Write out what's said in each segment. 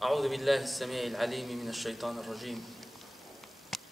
أعوذ بالله السميع العليم من الشيطان الرجيم.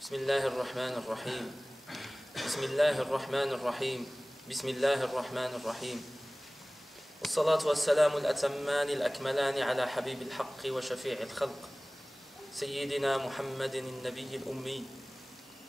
بسم الله الرحمن الرحيم. بسم الله الرحمن الرحيم. بسم الله الرحمن الرحيم. والصلاة والسلام الأتمان الأكملان على حبيب الحق وشفيع الخلق سيدنا محمد النبي الأمي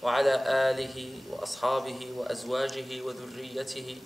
وعلى آله وأصحابه وأزواجه وذريته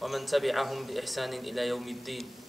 ومن تبعهم بإحسان إلى يوم الدين.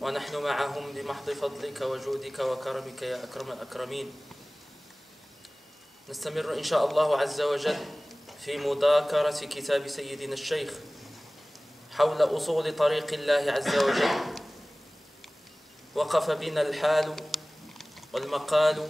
ونحن معهم بمحض فضلك وجودك وكرمك يا أكرم الأكرمين. نستمر إن شاء الله عز وجل في مذاكرة كتاب سيدنا الشيخ حول أصول طريق الله عز وجل. وقف بنا الحال والمقال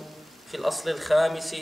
في الأصل الخامس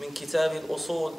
من كتاب الأصول.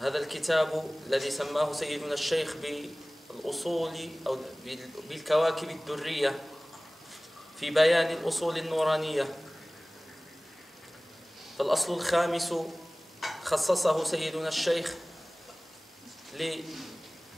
هذا الكتاب الذي سماه سيدنا الشيخ بالأصول أو بالكواكب الدرية في بيان الأصول النورانية. فالأصل الخامس خصصه سيدنا الشيخ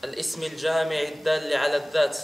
للاسم الجامع الدال على الذات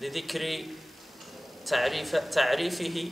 لذكر تعريف تعريفه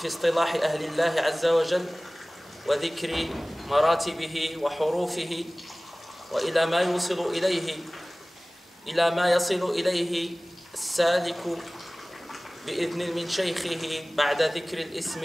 في اصطلاح أهل الله عز وجل وذكر مراتبه وحروفه وإلى ما يوصل إليه إلى ما يصل إليه السالك بإذن من شيخه بعد ذكر الاسم.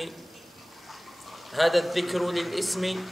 هذا الذكر للاسم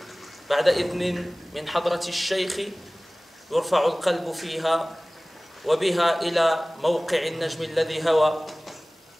بعد إذن من حضرة الشيخ يرفع القلب فيها وبها إلى موقع النجم الذي هوى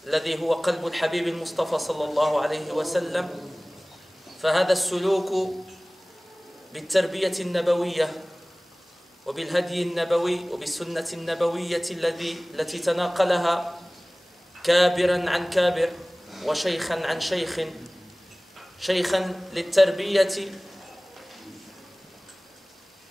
الذي هو قلب الحبيب المصطفى صلى الله عليه وسلم. فهذا السلوك بالتربية النبوية وبالهدي النبوي وبالسنة النبوية الذي التي تناقلها كابرا عن كابر وشيخا عن شيخ شيخا للتربية.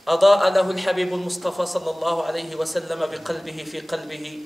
أضاء له الحبيب المصطفى صلى الله عليه وسلم بقلبه في قلبه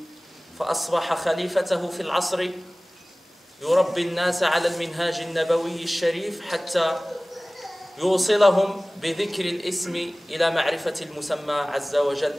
فأصبح خليفته في العصر يربي الناس على المنهاج النبوي الشريف حتى يوصلهم بذكر الاسم إلى معرفة المسمى عز وجل.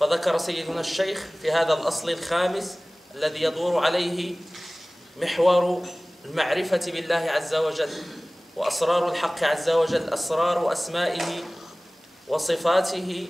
فذكر سيدنا الشيخ في هذا الأصل الخامس الذي يدور عليه محور المعرفة بالله عز وجل وأسرار الحق عز وجل أسرار أسمائه وصفاته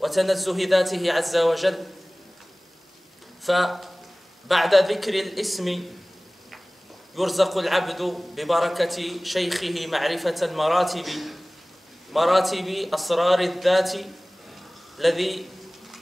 وتنزه ذاته عز وجل. فبعد ذكر الاسم يرزق العبد ببركة شيخه معرفة مراتب مراتب أسرار الذات الذي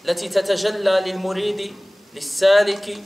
التي تتجلى للمريد للسالك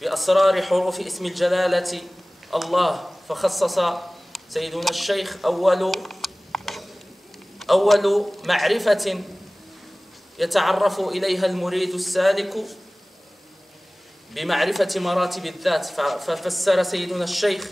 بأسرار حروف اسم الجلالة الله. فخصص سيدنا الشيخ أول أول معرفة يتعرف إليها المريد السالك بمعرفة مراتب الذات ففسر سيدنا الشيخ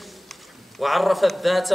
وعرف الذات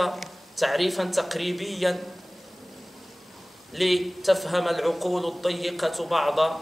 تعريفا تقريبيا لتفهم العقول الضيقة بعض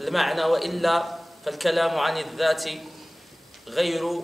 المعنى وإلا فالكلام عن الذات غير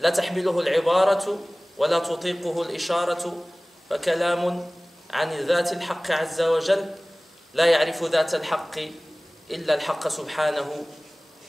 لا تحمله العبارة ولا تطيقه الإشارة فكلام عن ذات الحق عز وجل لا يعرف ذات الحق إلا الحق سبحانه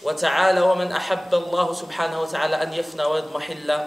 وتعالى ومن أحب الله سبحانه وتعالى أن يفنى ويضمحل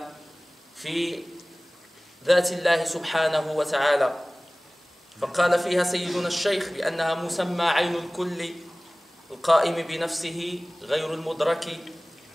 في ذات الله سبحانه وتعالى. فقال فيها سيدنا الشيخ بأنها مسمى عين الكل القائم بنفسه غير المدرك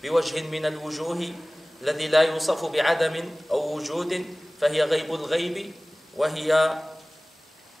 بوجه من الوجوه الذي لا يوصف بعدم أو وجود فهي غيب الغيب وهي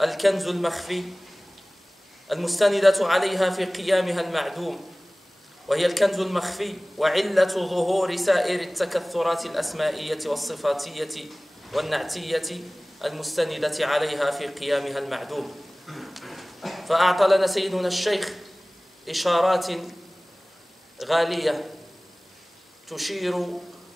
الكنز المخفي المستندة عليها في قيامها المعدوم. وهي الكنز المخفي وعلة ظهور سائر التكثرات الأسمائية والصفاتية والنعتية المستندة عليها في قيامها المعدوم. فأعطى لنا سيدنا الشيخ إشارات غالية تشير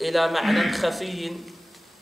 إلى معنى خفي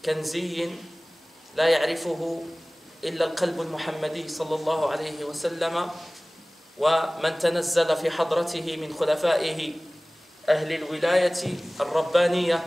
كنزي لا يعرفه إلا القلب المحمدي صلى الله عليه وسلم ومن تنزل في حضرته من خلفائه أهل الولاية الربانية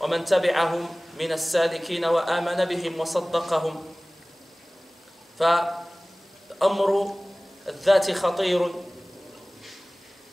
ومن تبعهم من السالكين وآمن بهم وصدقهم. فأمر الذات خطير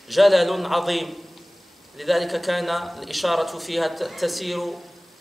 جلل عظيم. لذلك كان الإشارة فيها تسير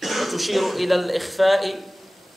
وتشير إلى الإخفاء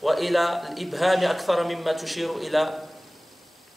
وإلى الإبهام أكثر مما تشير إلى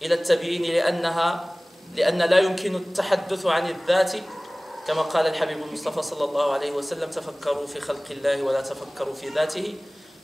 إلى التبيين لأنها لأن لا يمكن التحدث عن الذات. كما قال الحبيب المصطفى صلى الله عليه وسلم تفكروا في خلق الله ولا تفكروا في ذاته.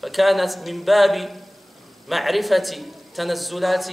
فكانت من باب معرفة تنزلات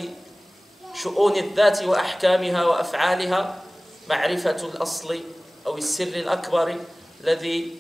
شؤون الذات وأحكامها وأفعالها معرفة الأصل أو السر الأكبر الذي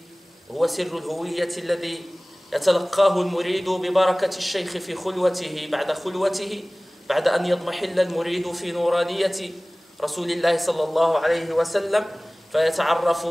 هو سر الهوية الذي يتلقاه المريد ببركة الشيخ في خلوته بعد خلوته بعد أن يضمحل المريد في نورانية رسول الله صلى الله عليه وسلم فيتعرف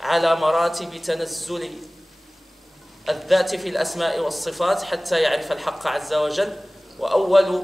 على مراتب تنزل الذات في الأسماء والصفات حتى يعرف الحق عز وجل. وأول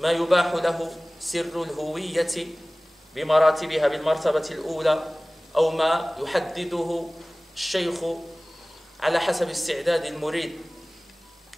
ما يباح له سر الهوية بمراتبها بالمرتبة الأولى أو ما يحدده الشيخ على حسب استعداد المريد.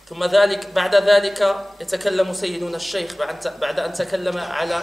ثم ذلك بعد ذلك يتكلم سيدنا الشيخ بعد أن تكلم على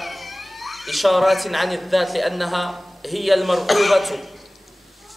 إشارات عن الذات لأنها هي المرغوبة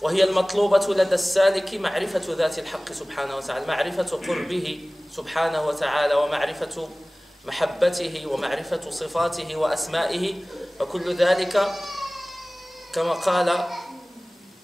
وهي المطلوبة لدى السالك معرفة ذات الحق سبحانه وتعالى معرفة قربه سبحانه وتعالى ومعرفة محبته ومعرفة صفاته وأسمائه وكل ذلك كما قال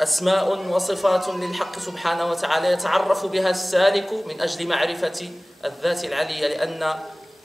أسماء وصفات للحق سبحانه وتعالى يتعرف بها السالك من أجل معرفة الذات العلية لأن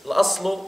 الأصل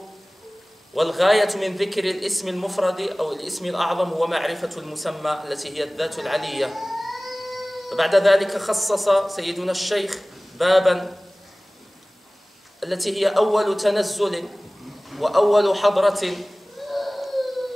والغاية من ذكر الاسم المفرد أو الاسم الأعظم هو معرفة المسمى التي هي الذات العلية. وبعد ذلك خصص سيدنا الشيخ بابا التي هي أول تنزل وأول حضرة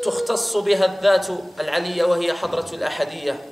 تختص بها الذات العلية وهي حضرة الأحدية.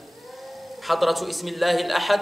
حضرة اسم الله الأحد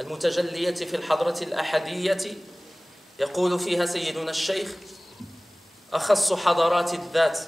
المتجلية في الحضرة الأحدية يقول فيها سيدنا الشيخ أخص حضرات الذات.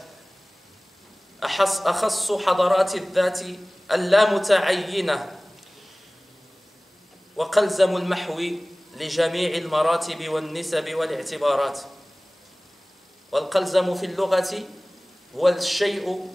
أحص أخص حضرات الذات اللامتعينة. وقلزم المحو لجميع المراتب والنسب والاعتبارات. والقلزم في اللغة هو الشيء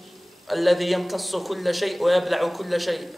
الذي يمتص كل شيء ويبلع كل شيء.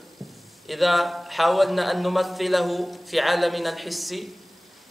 إذا حاولنا أن نمثله في عالمنا الحسي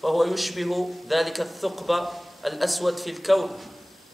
فهو يشبه ذلك الثقب الأسود في الكون.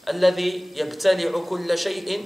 الذي يبتلع كل شيء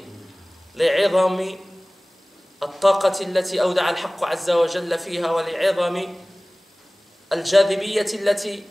لعظم الطاقة التي أودع الحق عز وجل فيها ولعظم الجاذبية التي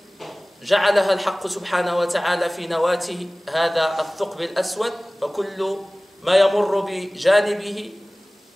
جعلها الحق سبحانه وتعالى في نواته. هذا الثقب الأسود فكل ما يمر بجانبه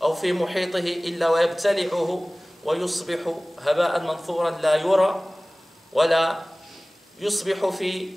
أو في محيطه إلا ويبتلعه ويصبح هباء منثورا لا يرى ولا يصبح في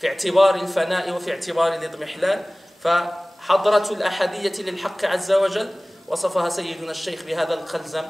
في اعتبار الفناء وفي اعتبار الاضمحلال فحضرة الأحدية للحق عز وجل وصفها سيدنا الشيخ بهذا الخلزم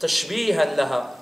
تشبيها لها.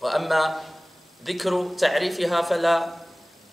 وأما ذكر تعريفها فلا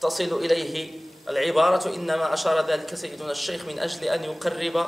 تصل إليه العبارة إنما أشار ذلك سيدنا الشيخ من أجل أن يقرب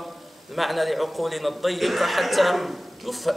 المعنى لعقولنا الضيقة حتى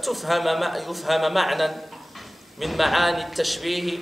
تفهم يفهم معنى من معاني التشبيه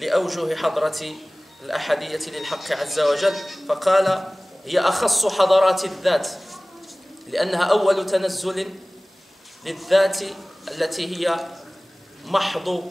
لأوجه حضرة الأحدية للحق عز وجل فقال هي أخص حضرات الذات لأنها أول تنزل للذات التي هي محض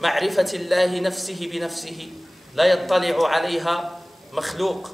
معرفة الله نفسه بنفسه لا يطلع عليها مخلوق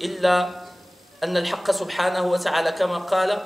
إلا أن الحق سبحانه وتعالى كما قال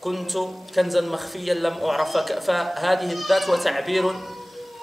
كنت كنزا مخفيا لم أعرف فهذه الذات وتعبير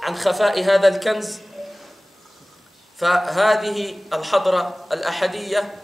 عن خفاء هذا الكنز فهذه الحضرة الأحدية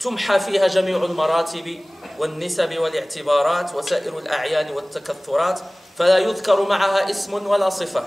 تمحى فيها جميع المراتب والنسب والاعتبارات وسائر الأعيان والتكثرات فلا يذكر معها اسم ولا صفة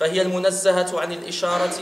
فهي المنزهة عن الإشارة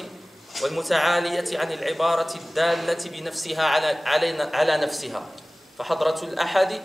والمتعالية عن العبارة الدالة بنفسها على, علينا على نفسها. فحضرة الأحد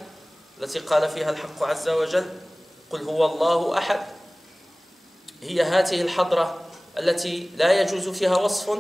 التي قال فيها الحق عز وجل قل هو الله أحد. هي هذه الحضرة التي لا يجوز فيها وصف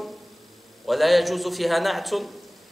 ولا يجوز فيها نعت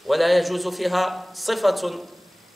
ولا يجوز فيها صفة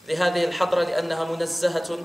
لهذه الحضرة لأنها منزهة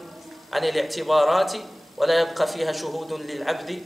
عن الاعتبارات ولا يبقى فيها شهود للعبد.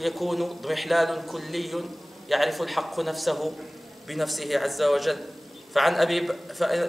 يكون ضمحلال كلي يعرف الحق نفسه بنفسه عز وجل. فعن أبي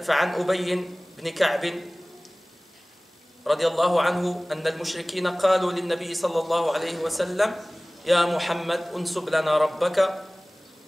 فعن أبي بن كعب رضي الله عنه أن المشركين قالوا للنبي صلى الله عليه وسلم يا محمد انسب لنا ربك.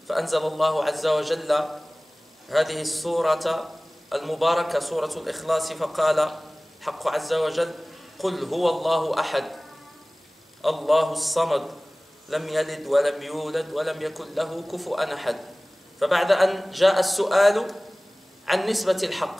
فأنزل الله عز وجل هذه السورة المباركة سورة الإخلاص فقال حق عز وجل قل هو الله أحد الله الصمد لم يلد ولم يولد ولم يكن له كفؤا أحد. فبعد أن جاء السؤال عن نسبة الحق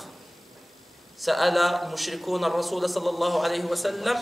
سأل المشركون الرسول صلى الله عليه وسلم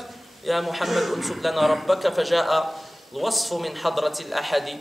يا محمد انسب لنا ربك. فجاء الوصف من حضرة الأحد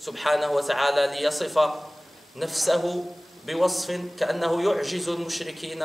سبحانه وتعالى ليصف نفسه بوصف كأنه يعجز المشركين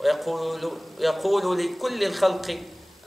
ويقول يقول لكل الخلق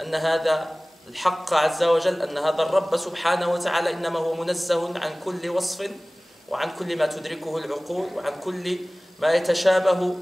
أن هذا الحق عز وجل أن هذا الرب سبحانه وتعالى إنما هو منزه عن كل وصف وعن كل ما تدركه العقول وعن كل ما يتشابه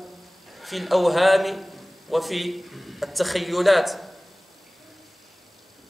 في الأوهام وفي التخيلات.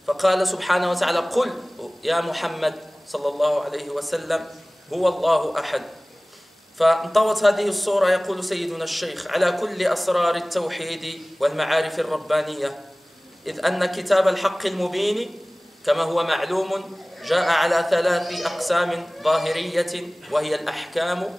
فقال سبحانه وتعالى قل يا محمد صلى الله عليه وسلم هو الله أحد. فانطوت هذه الصورة يقول سيدنا الشيخ على كل أسرار التوحيد والمعارف الربانية إذ أن كتاب الحق المبين كما هو معلوم جاء على ثلاث أقسام ظاهرية وهي الأحكام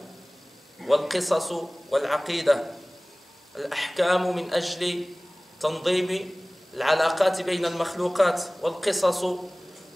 والقصص والعقيدة. الأحكام من أجل تنظيم العلاقات بين المخلوقات والقصص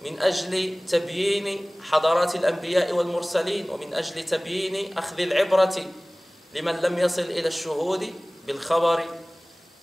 من أجل تبيين حضارات الأنبياء والمرسلين ومن أجل تبيين أخذ العبرة لمن لم يصل إلى الشهود بالخبر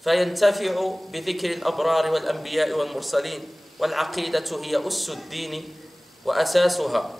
فينتفع بذكر الأبرار والأنبياء والمرسلين والعقيدة هي أس الدين وأساسها.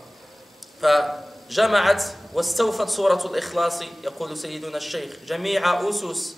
فجمعت واستوفت سورة الإخلاص يقول سيدنا الشيخ جميع أسس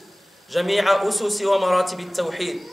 جميع أسس ومراتب التوحيد.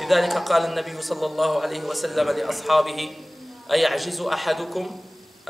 لذلك قال النبي صلى الله عليه وسلم لأصحابه أيعجز أحدكم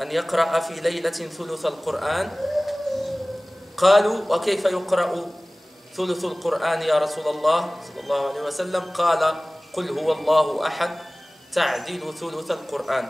أن يقرأ في ليلة ثلث القرآن؟ قالوا وكيف يقرأ ثلث القرآن يا رسول الله صلى الله عليه وسلم؟ قال قل هو الله أحد تعدل ثلث القرآن.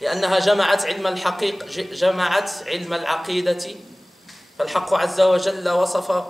لأنها جمعت علم الحقيقة جمعت علم العقيدة فالحق عز وجل وصف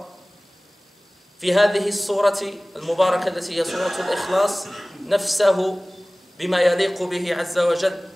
في هذه السورة المباركة التي هي سورة الإخلاص نفسه بما يليق به عز وجل.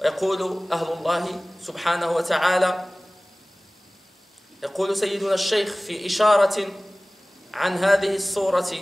ويقول أهل الله سبحانه وتعالى يقول سيدنا الشيخ في إشارة عن هذه السورة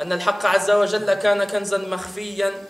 أن الحق عز وجل كان كنزا مخفيا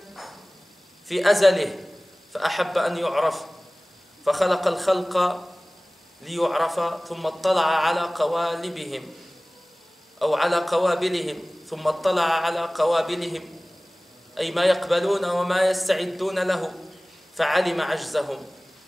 في أزله فأحب أن يعرف. فخلق الخلق ليعرف ثم اطلع على قوالبهم. أو على قوابلهم ثم اطلع على قوابلهم أي ما يقبلون وما يستعدون له فعلم عجزهم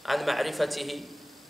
عن معرفته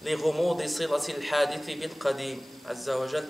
لغموض صلة الحادث بالقديم عز وجل.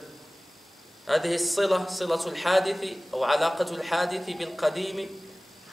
هذه الصلة صلة الحادث أو علاقة الحادث بالقديم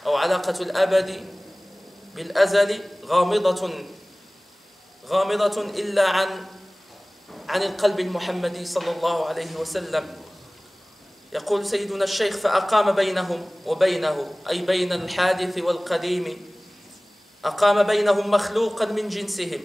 أو علاقة الأبد بالأزل غامضة غامضة إلا عن عن القلب المحمدي صلى الله عليه وسلم. يقول سيدنا الشيخ فأقام بينهم وبينه أي بين الحادث والقديم أقام بينهم مخلوقا من جنسهم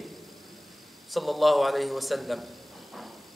صلى الله عليه وسلم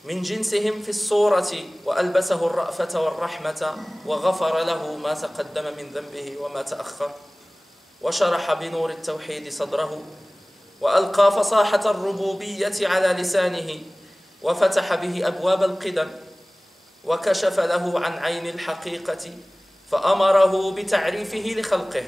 من جنسهم في الصورة وألبسه الرأفة والرحمة وغفر له ما تقدم من ذنبه وما تأخر وشرح بنور التوحيد صدره وألقى فصاحة الربوبية على لسانه وفتح به أبواب القدم وكشف له عن عين الحقيقة فأمره بتعريفه لخلقه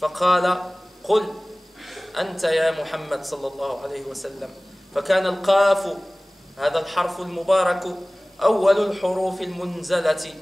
فقال قل أنت يا محمد صلى الله عليه وسلم. فكان القاف هذا الحرف المبارك أول الحروف المنزلة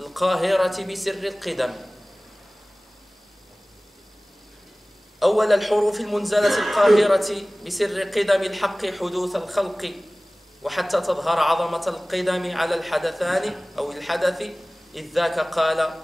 القاهرة بسر القدم. أول الحروف المنزلة القاهرة بسر قدم الحق حدوث الخلق. وحتى تظهر عظمة القدم على الحدثان أو الحدث إذ ذاك قال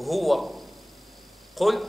هو. قل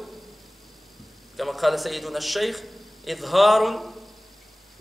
كما قال سيدنا الشيخ إظهار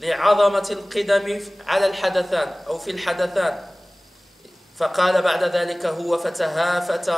لعظمة القدم على الحدثان أو في الحدثان. فقال بعد ذلك هو فتهافت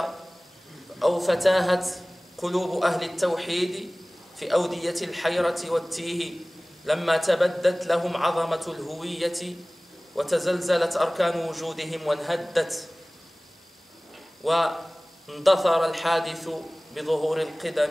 أو فتاهت قلوب أهل التوحيد في أودية الحيرة والتيه لما تبدت لهم عظمة الهوية وتزلزلت أركان وجودهم وانهدت واندثر الحادث بظهور القدم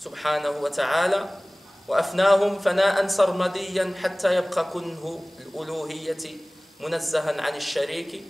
سبحانه وتعالى. وأفناهم فناء سرمديا حتى يبقى كنه الألوهية منزها عن الشريك.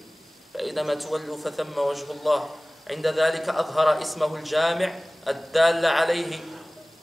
فإنما تولوا فثم وجه الله. عند ذلك أظهر اسمه الجامع الدال عليه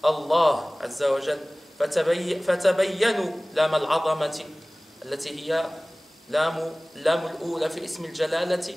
الله عز وجل. فتبي فتبينوا لام العظمة التي هي لام لام الأولى في اسم الجلالة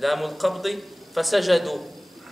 لام القبض فسجدوا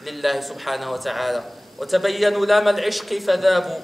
لله سبحانه وتعالى. وتبينوا لام العشق فذابوا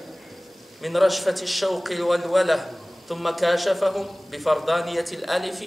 من رشفة الشوق والولة ثم كاشفهم بفردانية الألف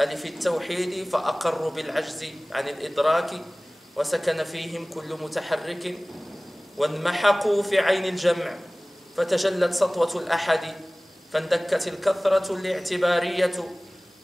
ألف التوحيد فأقروا بالعجز عن الإدراك وسكن فيهم كل متحرك وانمحقوا في عين الجمع فتجلت سطوة الأحد فاندكت الكثرة الاعتبارية.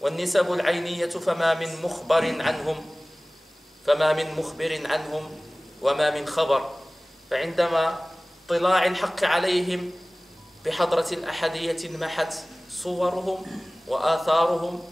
والنسب العينية فما من مخبر عنهم فما من مخبر عنهم وما من خبر. فعندما طلاع الحق عليهم بحضرة الأحدية انمحت صورهم وآثارهم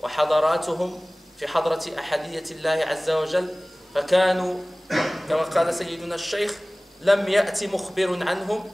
وحضراتهم في حضرة أحدية الله عز وجل فكانوا كما قال سيدنا الشيخ لم يأتي مخبر عنهم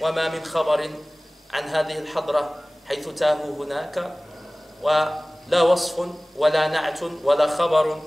وما من خبر عن هذه الحضرة حيث تاهوا هناك. ولا وصف ولا نعت ولا خبر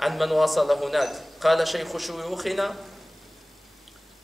عن من وصل هناك. قال شيخ شيوخنا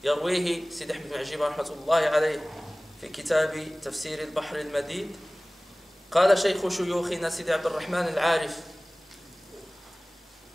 يرويه سيد أحمد بن عجيب رحمة الله عليه في كتاب تفسير البحر المديد. قال شيخ شيوخنا سيدي عبد الرحمن العارف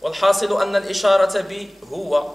والحاصل أن الإشارة ب هو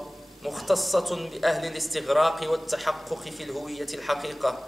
مختصة بأهل الاستغراق والتحقق في الهوية الحقيقة.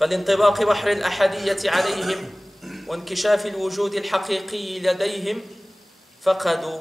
فلانطباق بحر الأحدية عليهم وانكشاف الوجود الحقيقي لديهم فقدوا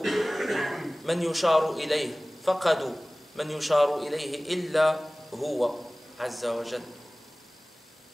من يشار إليه فقدوا من يشار إليه إلا هو عز وجل.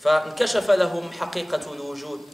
فانكشف لهم حقيقة الوجود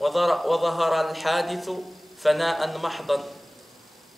وظهر الحادث فناء محضا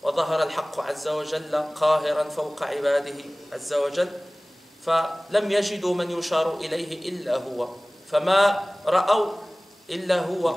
وظهر الحق عز وجل قاهرا فوق عباده عز وجل. فلم يجدوا من يشار إليه إلا هو. فما رأوا إلا هو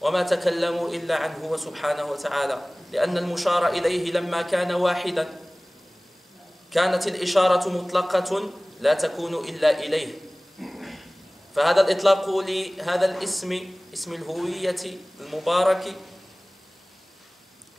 وما تكلموا إلا عنه سبحانه وتعالى لأن المشار إليه لما كان واحدا. كانت الإشارة مطلقة لا تكون إلا إليه. فهذا الإطلاق لهذا الاسم اسم الهوية المبارك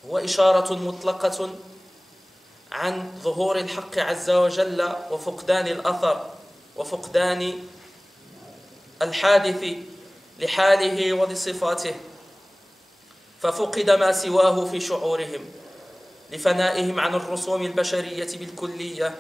هو إشارة مطلقة عن ظهور الحق عز وجل وفقدان الأثر وفقدان الحادث لحاله ولصفاته ففقد ما سواه في شعورهم لفنائهم عن الرسوم البشرية بالكلية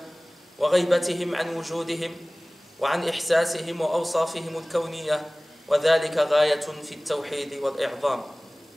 وغيبتهم عن وجودهم وعن إحساسهم وأوصافهم الكونية وذلك غاية في التوحيد والإعظام.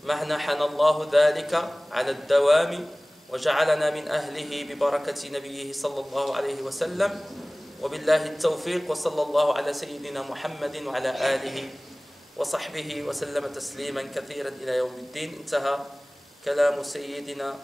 منحنا الله ذلك على الدوام وجعلنا من أهله ببركة نبيه صلى الله عليه وسلم وبالله التوفيق وصلى الله على سيدنا محمد وعلى آله وصحبه وسلم تسليما كثيرا إلى يوم الدين. انتهى كلام سيدنا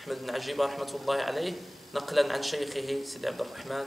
أحمد بن عجيب رحمة الله عليه نقلا عن شيخه سيد عبد الرحمن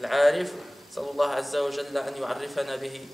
العارف. صلى الله عز وجل أن يعرفنا به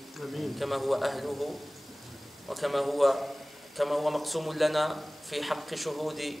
كما هو أهله وكما هو كما هو مقسوم لنا في حق شهود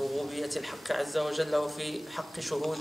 ربوبية الحق عز وجل وفي حق شهود.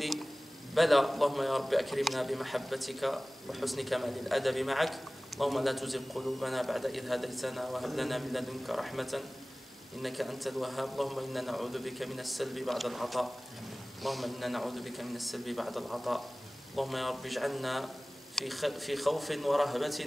بلى اللهم يا رب أكرمنا بمحبتك وحسن كمال الأدب معك. اللهم لا تزغ قلوبنا بعد إذ هديتنا وهب لنا من لدنك رحمة إنك أنت الوهاب. اللهم إنا نعوذ بك من السلب بعد العطاء. اللهم إنا نعوذ بك من السلب بعد العطاء. اللهم يا رب اجعلنا في في خوف ورهبة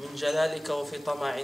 من جلالك وفي طمع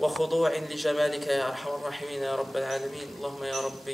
وخضوع لجمالك يا أرحم الراحمين يا رب العالمين. اللهم يا رب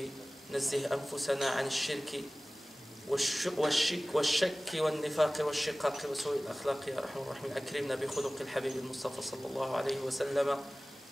نزه أنفسنا عن الشرك والشك والشك والنفاق والشقاق وسوء الأخلاق يا أرحم الراحمين. أكرمنا بخلق الحبيب المصطفى صلى الله عليه وسلم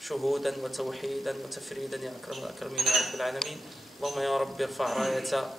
شهودا وتوحيدا وتفريدا يا أكرم الأكرمين يا رب العالمين. اللهم يا رب ارفع راية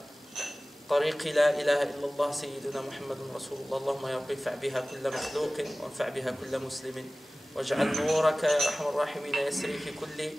طريق لا إله إلا الله سيدنا محمد رسول الله. اللهم يا رب انفع بها كل مخلوق وانفع بها كل مسلم. واجعل نورك يا أرحم الراحمين يسري في كل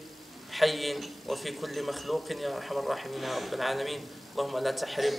حي وفي كل مخلوق يا أرحم الراحمين يا رب العالمين. اللهم لا تحرم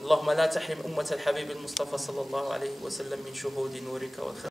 اللهم لا تحرم أمة الحبيب المصطفى صلى الله عليه وسلم من شهود نورك والخير